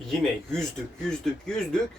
Yine yüzdük, yüzdük, yüzdük.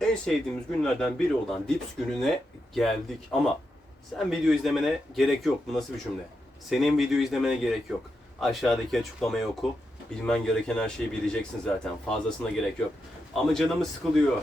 En sevdiğimiz günlerden biri olan Dips gününe geldik. Ama sen video izlemene gerek yok. Bu nasıl bir cümle? Senin video izlemene gerek yok. Aşağıdaki açıklamayı oku. Bilmen gereken her şeyi bileceksin zaten. Fazlasına gerek yok. Ama canımı sıkılıyor.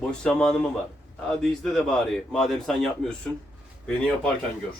Boş zamanım mı var? Hadi izle de bari. Madem sen yapmıyorsun, beni yaparken gör.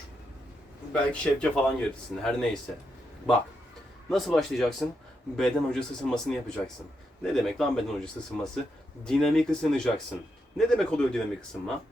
Belki şevke falan gelirsin. Her neyse. Bak. Nasıl başlayacaksın? Beden hocası ısınmasını yapacaksın. Ne demek lan beden hocası ısınması? Dinamik ısınacaksın. Ne demek oluyor dinamik ısınma?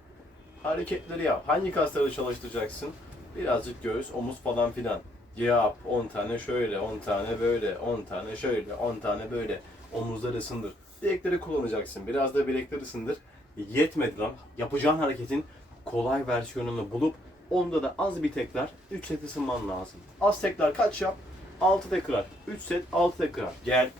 Hareketleri yap. Hangi kasları çalıştıracaksın? Birazcık göğüs, omuz falan filan. Yap. 10 tane şöyle, 10 tane böyle, 10 tane şöyle, 10 tane böyle. Omuzları ısındır. Bilekleri kullanacaksın. Biraz da bilekleri ısındır. Yetmedi lan. Yapacağın hareketin kolay versiyonunu bulup onda da az bir tekrar 3 set ısınman lazım. Az tekrar kaç yap? 6 tekrar. 3 set 6 tekrar. Gel.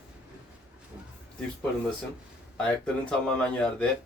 Dips barındasın. Ayakların tamamen yerde.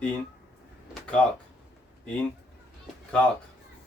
İn. Kalk. İn. Kalk.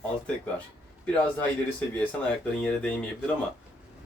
6 tekrar. Biraz daha ileri seviye. Sen ayakların yere değmeyebilir ama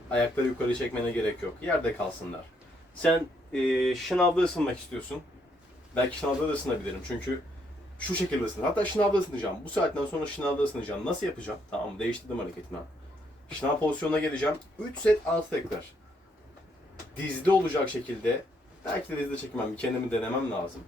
ayakları yukarı çekmene gerek yok. Yerde kalsınlar. Sen e, şınavda ısınmak istiyorsun. Belki şınavda da ısınabilirim. Çünkü şu şekilde ısınacağım. Hatta şınavda ısınacağım. Bu saatten sonra şınavda ısınacağım. Nasıl yapacağım? Tamam değiştirdim hareketimi. Şınav pozisyonuna geleceğim. 3 set 6 tekrar. Dizde olacak şekilde belki de dizde çekmem. Kendimi denemem lazım.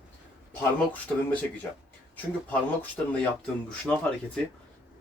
Parmak uçlarında çekeceğim. Çünkü parmak uçlarında yaptığın bu şınav hareketi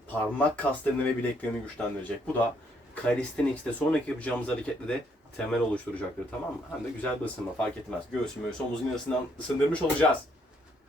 parmak kaslarını ve bileklerini güçlendirecek. Bu da calisthenics'te sonraki yapacağımız hareketle de temel oluşturacaktır tamam mı? Hem de güzel bir ısınma fark etmez. Göğsü möğüsü omuzun arasından ısındırmış olacağız.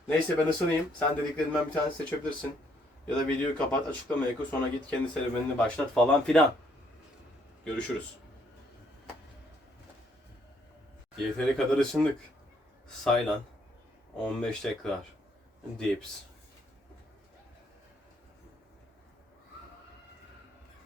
Neyse ben ısınayım. Sen dediklerinden bir tane seçebilirsin. Ya da videoyu kapat, açıklamaya koy, sonra git kendi serüvenini başlat falan filan. Görüşürüz. Yeteri kadar ısındık. Say lan. 15 tekrar. Dips.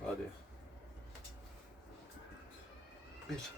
Hadi. Bir,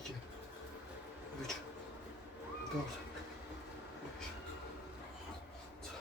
iki, üç, dört, beş, altı.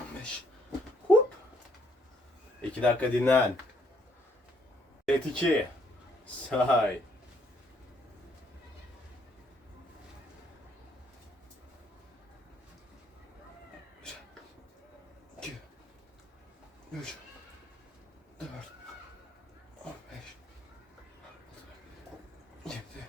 on beş, Hup. 2 dakika dinlen. Set 2. Say. üç, dört, on beş, altı, yedi,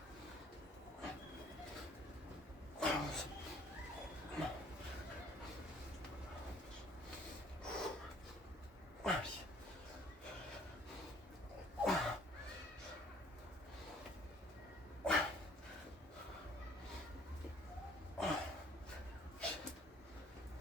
altı,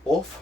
Of.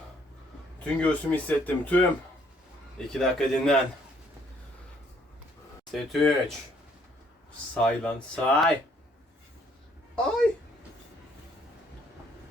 Tüm göğsümü hissettim. Tüm. 2 dakika dinlen. Set 3. Say lan say. Ay.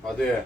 Hadi.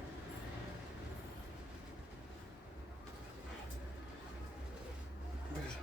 bir,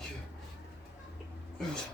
iki, üç,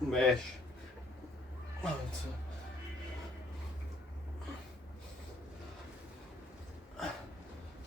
5. altı,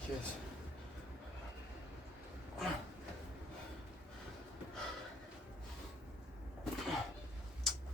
yedi,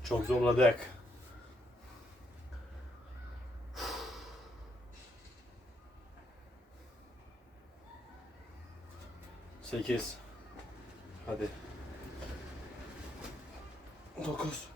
Çok zorladık. Sekiz. Hadi. dokuz,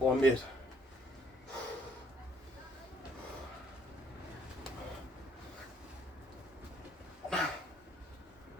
on bir,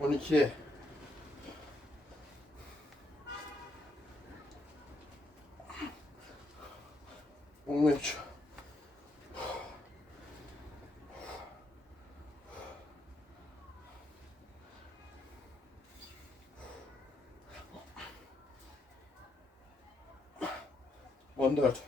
On bir. On iki. on üç, on dört,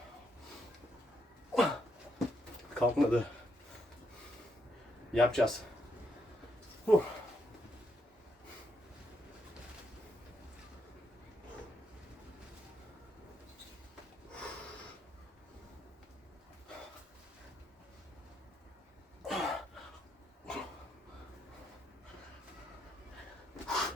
Kalkmadı. Yapacağız. Huh.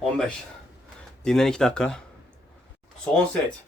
15. Dinlen 2 dakika. Son set.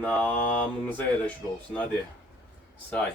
Namımıza yaraşır olsun hadi. Say.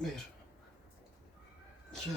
Bir. İki.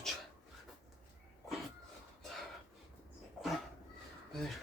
Üç. Bir.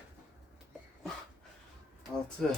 Altı.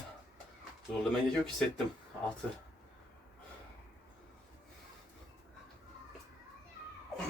Zorlamaya gerek yok hissettim. 6.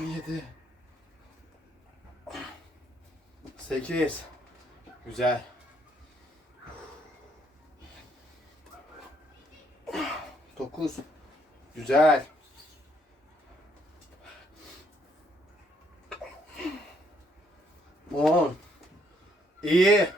Yedi. 8. Güzel. Dokuz. Güzel. On. İyi.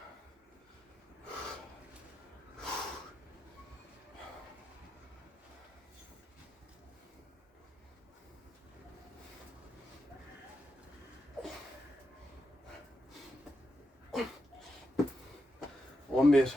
On bir.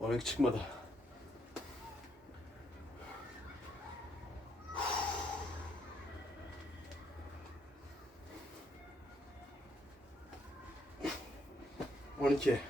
On iki çıkmadı. On iki.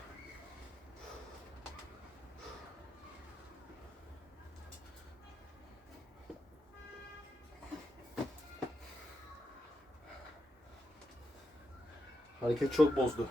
Hareket çok bozdu.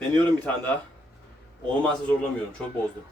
Deniyorum bir tane daha. Olmazsa zorlamıyorum. Çok bozdu.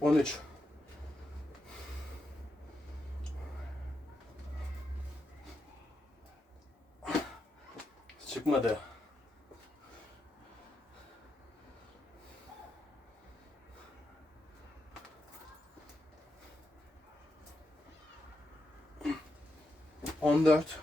On üç. Çıkmadı. On dört.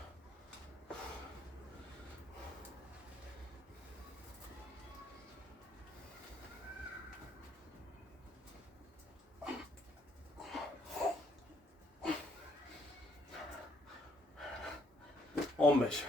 On beş.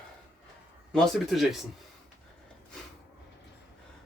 Nasıl bitireceksin?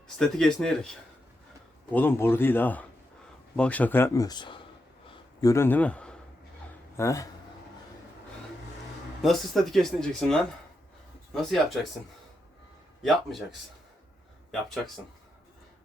Statik esneyerek. Oğlum boru değil ha. Bak şaka yapmıyoruz. Görüyorsun değil mi? He? Nasıl statik esneyeceksin lan? Nasıl yapacaksın? Yapmayacaksın. Yapacaksın.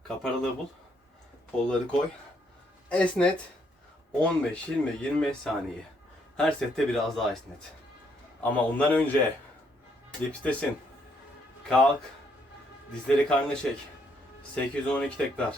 Kaparalığı bul. Kolları koy. Esnet. 15, 20, 25 saniye. Her sette biraz daha esnet. Ama ondan önce dipstesin. Kalk. Dizleri karnına çek. 812 tekrar.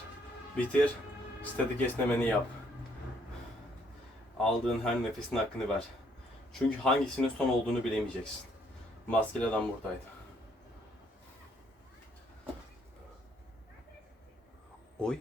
Bitir. Statik esnemeni yap. Aldığın her nefesin hakkını ver. Çünkü hangisinin son olduğunu bilemeyeceksin. Maskeli adam buradaydı. Oy.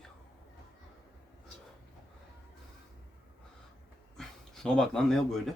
Şuna bak lan ne ya böyle?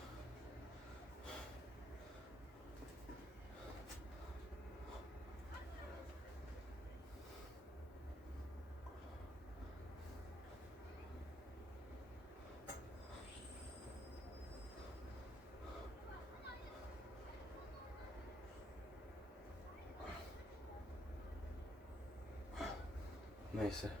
Neyse.